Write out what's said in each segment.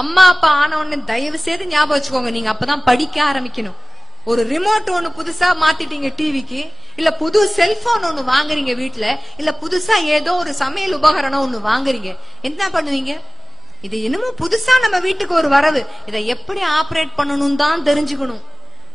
அம்மா அப்பா ஆன உடனே தயவு செய்து ஞாபகம் வச்சுக்கோங்க. நீங்க அப்பதான் படிக்க ஆரம்பிக்கணும். ஒரு ரிமோட் ஒண்ணு புதுசா மாத்திட்டீங்க டிவிக்கு இல்ல புது செல்போன் ஒண்ணு வாங்குறீங்க வீட்ல இல்ல புதுசா ஏதோ ஒரு சமையல் உபகரணம் ஒண்ணு வாங்குறீங்க. என்ன பண்ணுவீங்க? இது என்னமோ புதுசா நம்ம வீட்டுக்கு ஒரு வரவு. இதை எப்படி ஆபரேட் பண்ணணும் தான் தெரிஞ்சுக்கணும்.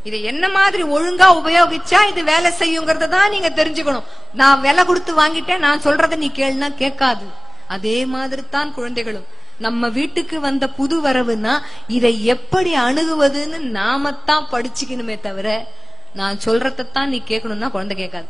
இதை என்ன மாதிரி ஒழுங்கா உபயோகிச்சா இது வேலை செய்யுங்கிறத தான் நீங்க தெரிஞ்சுக்கணும். நான் விலை கொடுத்து வாங்கிட்டேன் நான் சொல்றத நீ கேளுனா கேட்காது. அதே மாதிரி தான் குழந்தைகளும். நம்ம வீட்டுக்கு வந்த புது வரவுன்னா இதை எப்படி அணுகுவதுன்னு நாமத்தான் படிச்சுக்கணுமே தவிர நான் சொல்றதான் நீ கேட்கணும்னா குழந்தை கேட்காது.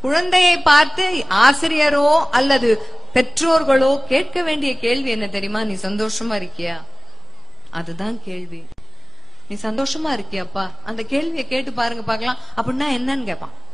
குழந்தையை பார்த்து ஆசிரியரோ அல்லது பெற்றோர்களோ கேட்க வேண்டிய கேள்வி என்ன தெரியுமா? நீ சந்தோஷமா இருக்கியா? அதுதான் கேள்வி. நீ சந்தோஷமா இருக்கியாப்பா? அந்த கேள்வியை கேட்டு பாருங்க பார்க்கலாம். அப்படின்னா என்னன்னு கேட்பான்.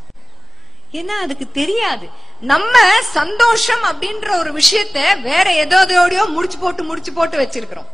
ஏன்னா அதுக்கு தெரியாது. நம்ம சந்தோஷம் அப்படின்ற ஒரு விஷயத்த வேற ஏதோதையோடயோ முடிச்சு போட்டு முடிச்சு போட்டு வச்சிருக்கிறோம்.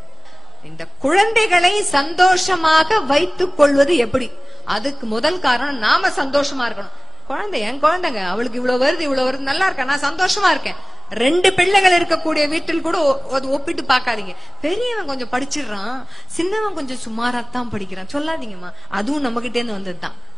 இந்த குழந்தைகளை சந்தோஷமாக வைத்துக் கொள்வது எப்படி? அதுக்கு முதல் காரணம் நாம சந்தோஷமா இருக்கணும். குழந்தை என் குழந்தைங்க அவளுக்கு இவ்வளவு வருது இவ்வளவு வருது நல்லா இருக்கா? நான் சந்தோஷமா இருக்கேன். ரெண்டு பிள்ளைகள் இருக்கக்கூடிய வீட்டில் கூட ஒ- அது ஒப்பிட்டு பார்க்காதீங்க. பெரியவன் கொஞ்சம் படிச்சிடுறான் சின்னவன் கொஞ்சம் சுமாராத்தான் படிக்கிறான். சொல்லாதீங்கம்மா. அதுவும் நம்ம கிட்டே இருந்து வந்ததுதான்.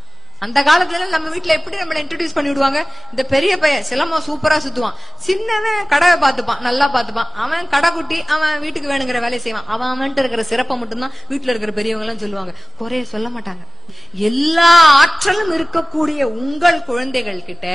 அந்த காலத்துல நம்ம வீட்டுல எப்படி நம்மள இன்ட்ரடியூஸ் பண்ணி விடுவாங்க? இந்த பெரிய பையன் சிலம்பம் சூப்பரா சுத்துவான். சின்னவன் கடவை பார்த்துப்பான் நல்லா பாத்துப்பான் அவன் கடை குட்டி அவன் வீட்டுக்கு வேணுங்கிற வேலையை செய்வான். அவன் அவன்ட்டு இருக்கிற சிறப்பை மட்டும்தான் வீட்டுல இருக்கிற பெரியவங்க எல்லாம் சொல்லுவாங்க. குறைய சொல்ல மாட்டாங்க. எல்லா ஆற்றலும் இருக்கக்கூடிய உங்கள் குழந்தைகள் கிட்ட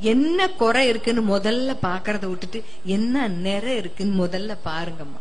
என்ன குறை இருக்குன்னு முதல்ல பாக்குறத விட்டுட்டு என்ன நிறை இருக்குன்னு முதல்ல பாருங்கம்மா.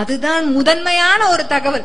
அதுதான் முதன்மையான ஒரு தகவல்.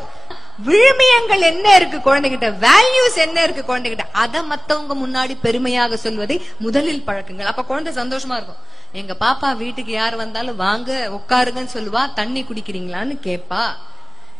விழுமியங்கள் என்ன இருக்கு குழந்தைகிட்ட? வேல்யூஸ் என்ன இருக்கு குழந்தைகிட்ட? அதை மத்தவங்க முன்னாடி பெருமையாக சொல்வதை முதலில் பழக்குங்கள். அப்ப குழந்தை சந்தோஷமா இருக்கும். எங்க பாப்பா வீட்டுக்கு யார் வந்தாலும் வாங்க உட்காருங்கன்னு சொல்லுவா தண்ணி குடிக்கிறீங்களான்னு கேப்பா.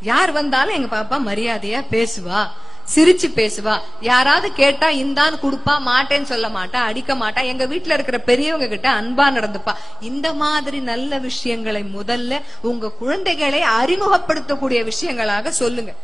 யார் வந்தாலும் எங்க பாப்பா மரியாதையா பேசுவா. சிரிச்சு பேசுவா. யாராவது கேட்டா இந்தான்னு கொடுப்பா மாட்டேன்னு சொல்ல மாட்டா அடிக்க மாட்டா. எங்க வீட்டுல இருக்கிற பெரியவங்க கிட்ட அன்பா நடந்துப்பா. இந்த மாதிரி நல்ல விஷயங்களை முதல்ல உங்க குழந்தைகளை அறிமுகப்படுத்தக்கூடிய விஷயங்களாக சொல்லுங்க.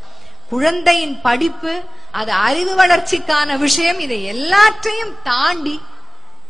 குழந்தையின் படிப்பு அது அறிவு வளர்ச்சிக்கான விஷயம் இதை எல்லாற்றையும் தாண்டி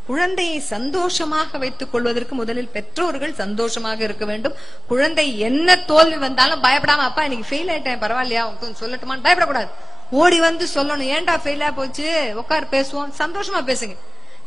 குழந்தையை சந்தோஷமாக வைத்துக் கொள்வதற்கு முதலில் பெற்றோர்கள் சந்தோஷமாக இருக்க வேண்டும். குழந்தை என்ன தோல்வி வந்தாலும் பயப்படாம அப்பா இன்னைக்கு ஃபெயில் ஆயிட்டேன் பரவாயில்லையா? சொல்லட்டுமான்னு பயப்படக்கூடாது. ஓடி வந்து சொல்லணும் ஏன்டா ஃபெயிலா போச்சு? உட்கார் பேசுவோம். சந்தோஷமா பேசுங்க.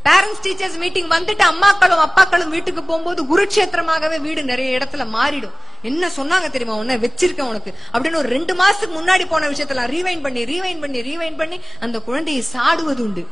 பேரண்ட்ஸ் டீச்சர்ஸ் மீட்டிங் வந்துட்டு அம்மாக்களும் அப்பாக்களும் வீட்டுக்கு போகும்போது குருட்சேத்திரமாகவே வீடு நிறைய இடத்துல மாறிடும். என்ன சொன்னாங்க தெரியுமா? உன்ன வச்சிருக்கேன் உனக்கு. அப்படின்னு ஒரு ரெண்டு மாசத்துக்கு முன்னாடி போன விஷயத்துல ரீவைண்ட் பண்ணி ரீவைண்ட் பண்ணி ரீவைண்ட் பண்ணி அந்த குழந்தையை சாடுவது உண்டு.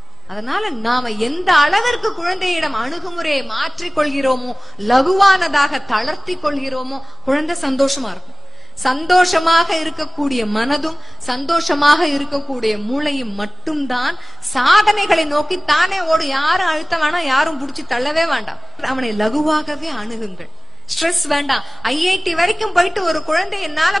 அதனால நாம எந்த அளவிற்கு குழந்தையிடம் அணுகுமுறையை மாற்றிக் கொள்கிறோமோ லகுவானதாக தளர்த்தி கொள்கிறோமோ குழந்தை சந்தோஷமா இருக்கும். சந்தோஷமாக இருக்கக்கூடிய மனதும் சந்தோஷமாக இருக்கக்கூடிய மூளையும் மட்டும்தான் சாதனைகளை நோக்கி தானே ஓடு யாரும் அழுத்த வேணாம் யாரும் புடிச்சு தள்ளவே வேண்டாம். அவனை லகுவாகவே அணுகுங்கள். ஸ்ட்ரெஸ் வேண்டாம். ஐஐடி வரைக்கும் போயிட்டு ஒரு குழந்தை என்னால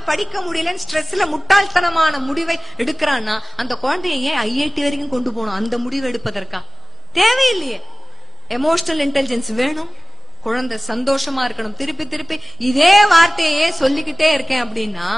படிக்க முடியலன்னு ஸ்ட்ரெஸ்ல முட்டாள்தனமான முடிவை எடுக்கிறான்னா அந்த குழந்தைய ஏன் ஐஐடி வரைக்கும் கொண்டு போகணும்? அந்த முடிவை எடுப்பதற்கா? தேவையில்லையே. எமோஷனல் இன்டெலிஜென்ஸ் வேணும். குழந்தை சந்தோஷமா இருக்கணும். திருப்பி திருப்பி இதே வார்த்தையே சொல்லிக்கிட்டே இருக்கேன் அப்படின்னா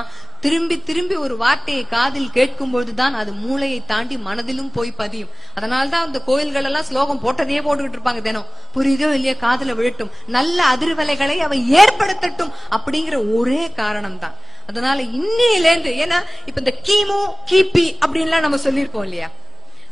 திரும்பி திரும்பி ஒரு வார்த்தையை காதில் கேட்கும் பொழுதுதான் அது மூளையை தாண்டி மனதிலும் போய் பதியும். அதனால்தான் அந்த கோயில்கள் எல்லாம் ஸ்லோகம் போட்டதையே போட்டுக்கிட்டு இருப்பாங்க தினம். புரியுதோ இல்லையா? காதுல விழட்டும். நல்ல அதிர்வலைகளை அவை ஏற்படுத்தட்டும் அப்படிங்கிற ஒரே காரணம் தான் அதனால இன்னிலேந்து ஏன்னா இப்ப இந்த கிமு கிபி அப்படின்லாம் நம்ம சொல்லியிருப்போம் இல்லையா?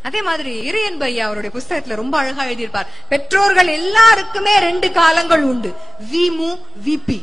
அதே மாதிரி இறையன்பு ஐயா அவருடைய புஸ்தகத்துல ரொம்ப அழகா எழுதியிருப்பார். பெற்றோர்கள் எல்லாருக்குமே ரெண்டு காலங்கள் உண்டு. விமு விபி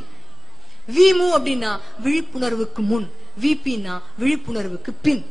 விமு அப்படின்னா விழிப்புணர்வுக்கு முன். விபின்னா விழிப்புணர்வுக்கு பின்.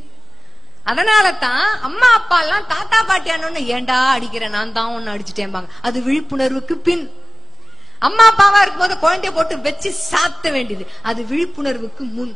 அதனால தான் அம்மா அப்பா எல்லாம் தாத்தா பாட்டியானு ஏண்டா ஏன்டா அடிக்கிறேன் நான் தான் ஒன்னு அடிச்சுட்டேன்பாங்க அது விழிப்புணர்வுக்கு பின். அம்மா அப்பாவா இருக்கும்போது குழந்தைய போட்டு வச்சு சாத்த வேண்டியது. அது விழிப்புணர்வுக்கு முன்.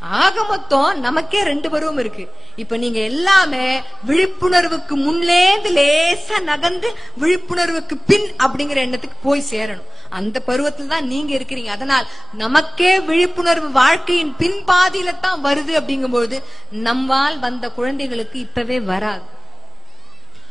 ஆக மொத்தம் நமக்கே ரெண்டு பருவம் இருக்கு. இப்ப நீங்க எல்லாமே விழிப்புணர்வுக்கு முன்லேந்து லேசா நகர்ந்து விழிப்புணர்வுக்கு பின் அப்படிங்கிற எண்ணத்துக்கு போய் சேரணும். அந்த பருவத்துல தான் நீங்க இருக்கிறீங்க. அதனால் நமக்கே விழிப்புணர்வு வாழ்க்கையின் பின்பாதியில தான் வருது அப்படிங்கும்போது நம்மால் வந்த குழந்தைகளுக்கு இப்பவே வராது.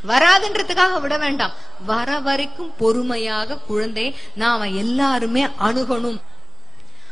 வராதுன்றதுக்காக விட வேண்டாம். வர வரைக்கும் பொறுமையாக குழந்தை நாம எல்லாருமே அணுகணும்.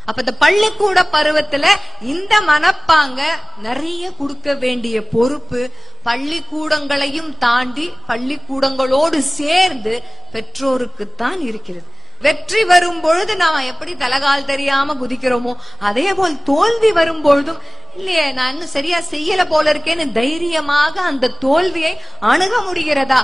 அப்ப இந்த பள்ளிக்கூட பருவத்துல இந்த மனப்பாங்க நிறைய கொடுக்க வேண்டிய பொறுப்பு பள்ளிக்கூடங்களையும் தாண்டி பள்ளிக்கூடங்களோடு சேர்ந்து பெற்றோருக்குத்தான் இருக்கிறது. வெற்றி வரும் பொழுது நாம எப்படி தலகால் தெரியாம குதிக்கிறோமோ அதே போல் தோல்வி வரும் பொழுதும் இல்லையே நான் இன்னும் சரியா செய்யல போல இருக்கேன்னு தைரியமாக அந்த தோல்வியை அணுக முடிகிறதா?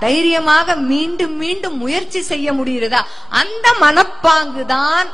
தைரியமாக மீண்டும் மீண்டும் முயற்சி செய்ய முடிகிறதா? அந்த மனப்பாங்குதான்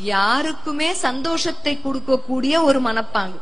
யாருக்குமே சந்தோஷத்தை கொடுக்கக்கூடிய ஒரு மனப்பாங்கு.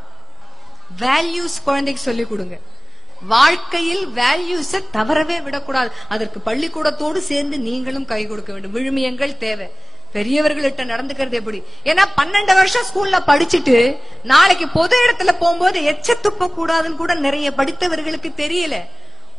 வேல்யூஸ் குழந்தைக்கு சொல்லிக் கொடுங்க. வாழ்க்கையில் வேல்யூஸ தவறவே விடக்கூடாது. அதற்கு பள்ளிக்கூடத்தோடு சேர்ந்து நீங்களும் கை கொடுக்க வேண்டும். விழுமியங்கள் தேவை. பெரியவர்கள்ட்ட நடந்துக்கிறது எப்படி? ஏன்னா பன்னெண்டு வருஷம் ஸ்கூல்ல படிச்சுட்டு நாளைக்கு பொது இடத்துல போகும்போது எச்ச துப்ப கூடாதுன்னு கூட நிறைய படித்தவர்களுக்கு தெரியல.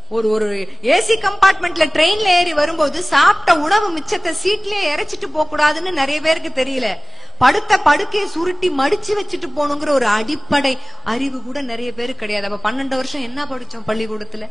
ஒரு ஒரு ஏசி கம்பார்ட்மெண்ட்ல ட்ரெயின்ல ஏறி வரும்போது சாப்பிட்ட உணவு மிச்சத்தை சீட்லயே இறைச்சிட்டு போக கூடாதுன்னு நிறைய பேருக்கு தெரியல. படுத்த படுக்கையை சுருட்டி மடிச்சு வச்சுட்டு போகணுங்கிற ஒரு அடிப்படை அறிவு கூட நிறைய பேருக்கு கிடையாது. அப்ப பன்னெண்டு வருஷம் என்ன படிச்சோம் பள்ளிக்கூடத்துல?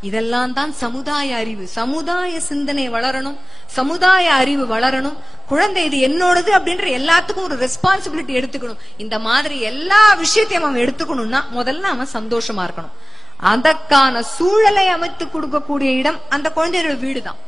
இதெல்லாம் தான் சமுதாய அறிவு. சமுதாய சிந்தனை வளரணும். சமுதாய அறிவு வளரணும். குழந்தை இது என்னோடது அப்படின்ற எல்லாத்துக்கும் ஒரு ரெஸ்பான்சிபிலிட்டி எடுத்துக்கணும். இந்த மாதிரி எல்லா விஷயத்தையும் அவன் எடுத்துக்கணும்னா முதல்ல அவன் சந்தோஷமா இருக்கணும். அதற்கான சூழலை அமைத்து கொடுக்கக்கூடிய இடம் அந்த குழந்தையோட வீடுதான்.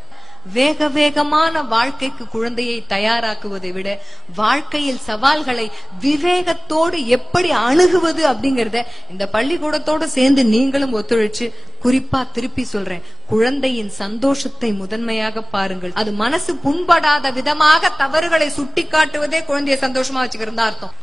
வேக வேகமான வாழ்க்கைக்கு குழந்தையை தயாராக்குவதை விட வாழ்க்கையில் சவால்களை விவேகத்தோடு எப்படி அணுகுவது அப்படிங்கறத இந்த பள்ளிக்கூடத்தோடு சேர்ந்து நீங்களும் ஒத்துழைச்சு குறிப்பா திருப்பி சொல்றேன். குழந்தையின் சந்தோஷத்தை முதன்மையாக பாருங்கள். அது மனசு புண்படாத விதமாக தவறுகளை சுட்டி காட்டுவதே குழந்தைய சந்தோஷமா வச்சுக்கிறதா அர்த்தம்.